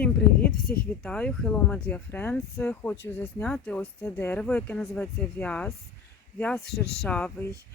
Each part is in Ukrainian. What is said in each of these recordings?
Всім привіт, всіх вітаю. Hello, my dear friends. Хочу засняти ось це дерево, яке називається в'яз. В'яз шершавий.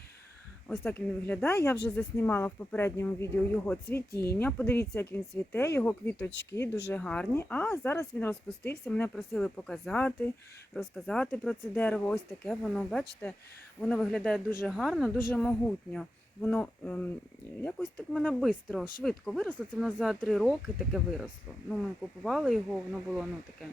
Ось так він виглядає. Я вже заснімала в попередньому відео його цвітіння. Подивіться, як він цвіте, його квіточки дуже гарні. А зараз він розпустився. Мене просили показати, розказати про це дерево. Ось таке воно, бачите, воно виглядає дуже гарно, дуже могутньо. Воно ем, якось так в мене швидко, швидко виросло. Це воно за три роки таке виросло. Ну, ми купували його, воно було ну, таке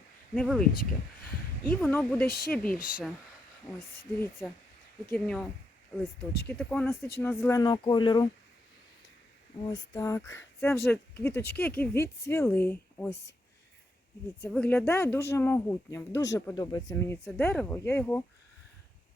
невеличке. І воно буде ще більше. Ось, дивіться, які в нього листочки такого насиченого зеленого кольору. Ось так. Це вже квіточки, які відцвіли. Ось. Дивіться, виглядає дуже могутньо. Дуже подобається мені це дерево. Я його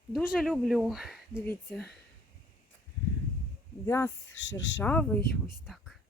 дуже люблю. Дивіться. В'яз шершавий, ось так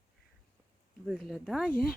виглядає.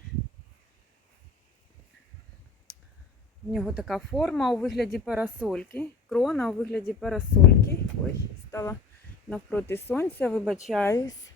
В нього така форма у вигляді парасольки, крона у вигляді парасольки. Ой, стала навпроти сонця, вибачаюсь.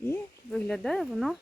І виглядає воно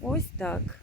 ось так.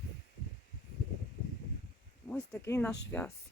Ось такий наш в'яз.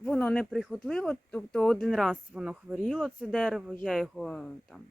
Воно неприхотливо, тобто один раз воно хворіло, це дерево, я його там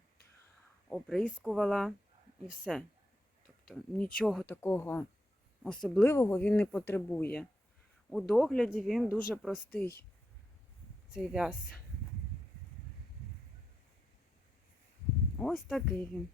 оприскувала і все. Тобто нічого такого особливого він не потребує. У догляді він дуже простий, цей в'яз. Ось такий він.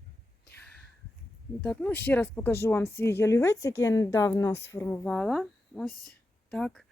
Так, ну ще раз покажу вам свій ялівець, який я недавно сформувала. Ось так.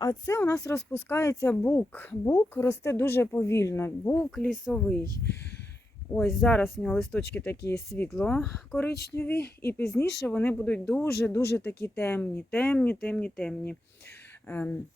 А це у нас розпускається бук. Бук росте дуже повільно, бук лісовий. Ось зараз у нього листочки такі світло-коричневі, і пізніше вони будуть дуже-дуже такі темні, темні, темні, темні. Ем,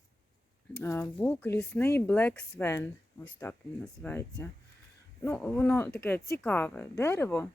Бук лісний Black Swan. Ось так він називається. Ну, воно таке цікаве дерево,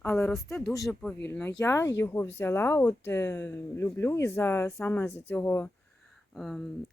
але росте дуже повільно. Я його взяла, от е, люблю і за саме за цього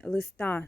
листа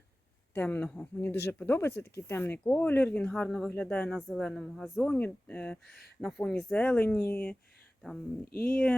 темного. Мені дуже подобається такий темний колір, він гарно виглядає на зеленому газоні, е, на фоні зелені там, і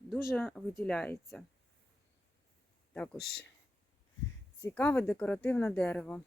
дуже виділяється. Також цікаве декоративне дерево.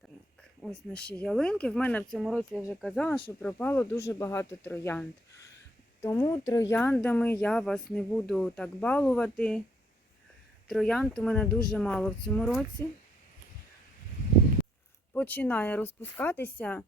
Так, ось наші ялинки. В мене в цьому році я вже казала, що пропало дуже багато троянд. Тому трояндами я вас не буду так балувати. Троянд у мене дуже мало в цьому році. Починає розпускатися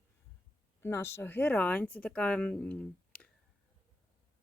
наша герань. Це така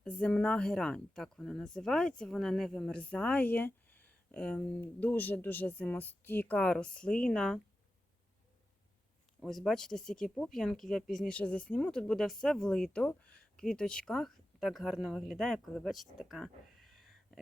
земна герань, так вона називається. Вона не вимерзає. Ем, Дуже-дуже зимостійка рослина. Ось, бачите, стільки пуп'янків, я пізніше засніму. Тут буде все влито в квіточках. Так гарно виглядає, коли бачите, така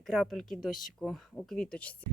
крапельки дощику у квіточці.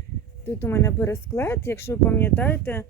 Тут у мене бересклет. Якщо ви пам'ятаєте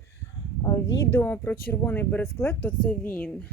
відео про червоний бересклет, то це він.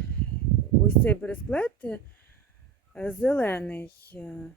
Ось цей бересклет е, зелений е,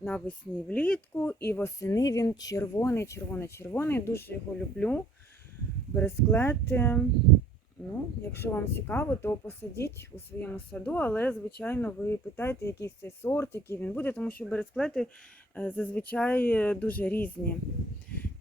навесні влітку, і восени він червоний, червоний, червоний. Дуже його люблю. Бересклет. Е, Ну, якщо вам цікаво, то посадіть у своєму саду, але, звичайно, ви питаєте, який цей сорт, який він буде, тому що бересклети е, зазвичай дуже різні.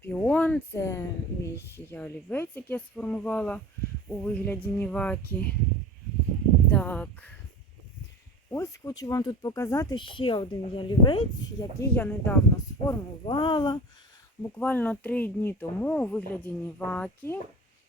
Піон це мій я олівець, який я сформувала у вигляді нівакі. Так. Ось хочу вам тут показати ще один ялівець, який я недавно сформувала. Буквально три дні тому у вигляді нівакі.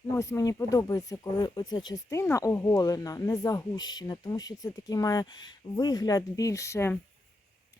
Ну, ось мені подобається, коли оця частина оголена, не загущена, тому що це такий має вигляд більше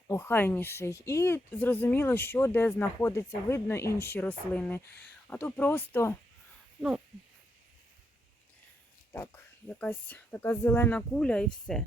охайніший. І зрозуміло, що де знаходиться, видно інші рослини. А то просто, ну, так, якась така зелена куля і все.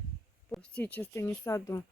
В цій частині саду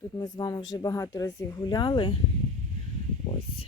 тут ми з вами вже багато разів гуляли. Ось,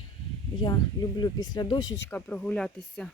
я люблю після дощечка прогулятися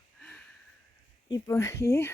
і, і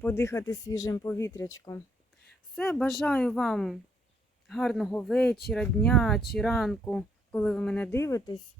подихати свіжим повітрячком. Все, бажаю вам гарного вечора, дня чи ранку, коли ви мене дивитесь.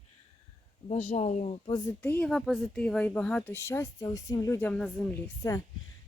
Бажаю позитива, позитива і багато щастя усім людям на землі. Все,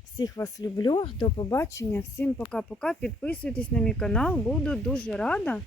Всіх вас люблю. До побачення. Всім пока-пока. Підписуйтесь на мій канал. Буду дуже рада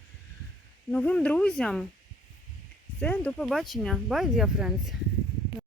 новим друзям. Все, до побачення. Bye, dear friends.